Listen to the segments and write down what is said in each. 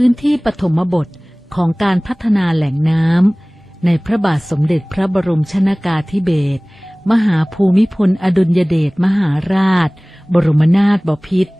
พื้นที่ปฐมบทของการพัฒนาแหล่งน้ำในพระบาทสมเด็จพระบรมชนากาธิเบศรมหาภูมิพลอดุลยเดชมหาราช บรมนาถบพิตร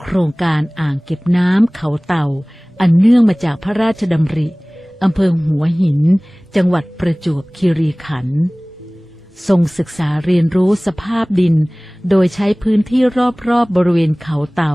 โครงการอ่างเก็บน้ำเขาเต่า อันเนื่องมาจากพระราชดำริอำเภอหัวหิน จังหวัดประจวบคีรีขันธ์ ทรงศึกษาเรียนรู้สภาพดิน โดยใช้พื้นที่รอบๆบบริเวณเขาเต่า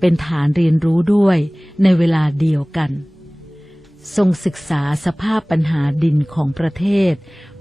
เป็นฐานเรียนรู้ด้วยในเวลาเดียวกัน ทรงศึกษาสภาพปัญหาดินของประเทศ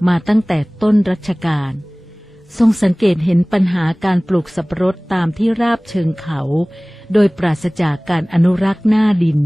มาตั้งแต่ต้นรัชกาลทรงสังเกตเห็นปัญหาการปลูกสับปะรดตามที่ราบเชิงเขา โดยปราศจากการอนุรักษ์หน้าดิน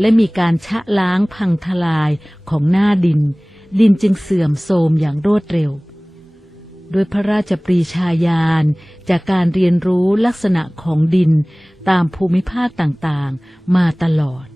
และมีการชะล้างพังทลายของหน้าดิน ดินจึงเสื่อมโทรมอย่างรวดเร็ว ด้วยพระราชปรีชาญาณ จากการเรียนรู้ลักษณะของดินตามภูมิภาคต่างๆ มาตลอด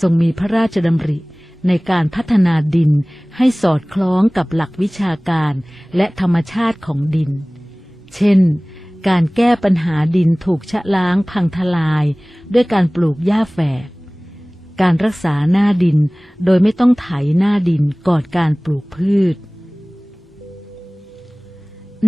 ทรงมีพระราชดำริในการพัฒนาดินให้สอดคล้องกับหลักวิชาการและธรรมชาติของดิน เช่น การแก้ปัญหาดินถูกชะล้างพังทลาย ด้วยการปลูกหญ้าแฝก การรักษาหน้าดินโดยไม่ต้องไถหน้าดินก่อนการปลูกพืช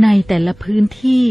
ในแต่ละพื้นที่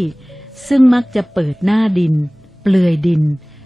ซึ่งมักจะเปิดหน้าดิน เปลือยดิน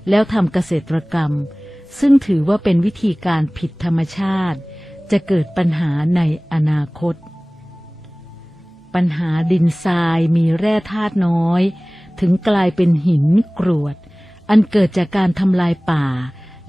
แล้วทำเกษตรกรรม ซึ่งถือว่าเป็นวิธีการผิดธรรมชาติ จะเกิดปัญหาในอนาคต ปัญหาดินทรายมีแร่ธาตุน้อย ถึงกลายเป็นหินกรวด อันเกิดจากการทำลายป่า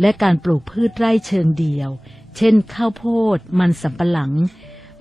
และการปลูกพืชไร่เชิงเดียว เช่นข้าวโพด มันสำปะหลัง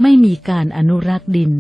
ไม่มีการอนุรักษ์ดิน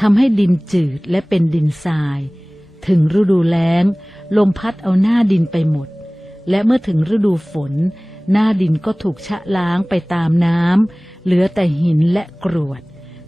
ทำให้ดินจืดและเป็นดินทราย ถึงฤดูแล้ง ลมพัดเอาหน้าดินไปหมด และเมื่อถึงฤดูฝน หน้าดินก็ถูกชะล้างไปตามน้ำเหลือแต่หินและกรวด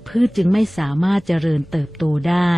พืชจึงไม่สามารถเจริญเติบโตได้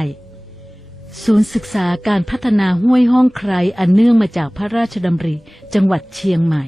ศูนย์ศึกษาการพัฒนาห้วยห้องไครอันเนื่องมาจากพระราชดำริจังหวัดเชียงใหม่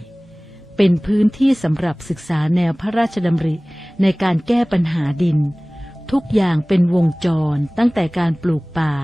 เป็นพื้นที่สำหรับศึกษาแนวพระราชดำริในการแก้ปัญหาดิน ทุกอย่างเป็นวงจรตั้งแต่การปลูกป่า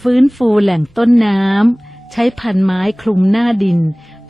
ฟื้นฟูแหล่งต้นน้ำ ใช้พันไม้คลุมหน้าดิน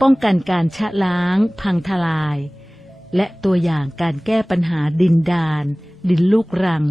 ป้องกันการชะล้าง พังทลาย และตัวอย่างการแก้ปัญหาดินดาน ดินลูกรัง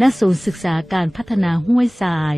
ณ ศูนย์ศึกษาการพัฒนาห้วยทราย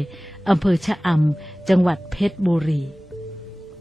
อำเภอชะอำจังหวัดเพชรบุรี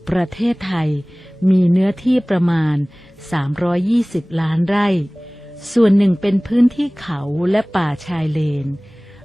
ประเทศไทยมีเนื้อที่ประมาณ 320 ล้านไร่ ส่วนหนึ่งเป็นพื้นที่เขาและป่าชายเลน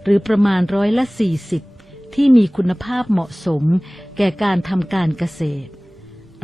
หรือประมาณร้อยละ40ที่มีคุณภาพเหมาะสมแก่การทำการเกษตร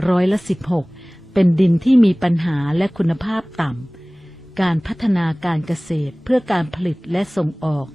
ร้อยละ16เป็นดินที่มีปัญหาและคุณภาพต่ำ การพัฒนาการเกษตรเพื่อการผลิตและส่งออก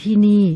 ที่นี่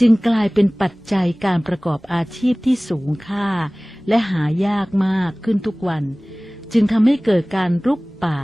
จึงกลายเป็นปัจจัยการประกอบอาชีพที่สูงค่า และหายากมากขึ้นทุกวัน จึงทำให้เกิดการรุกป่า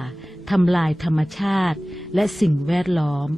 ทำลายธรรมชาติและสิ่งแวดล้อม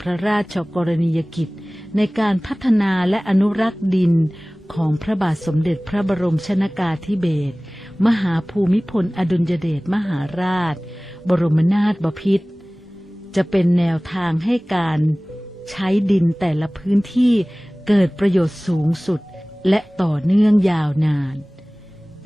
พระราชกรณียกิจในการพัฒนาและอนุรักษ์ดินของพระบาทสมเด็จพระบรมชนากาธิเบศรมหาภูมิพลอดุลยเดชมหาราช บรมนาถบพิตรจะเป็นแนวทางให้การใช้ดินแต่ละพื้นที่เกิดประโยชน์สูงสุด และต่อเนื่องยาวนาน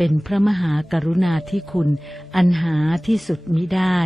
เป็นพระมหากรุณาธิคุณ อันหาที่สุดมิได้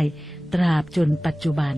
ตราบจนปัจจุบัน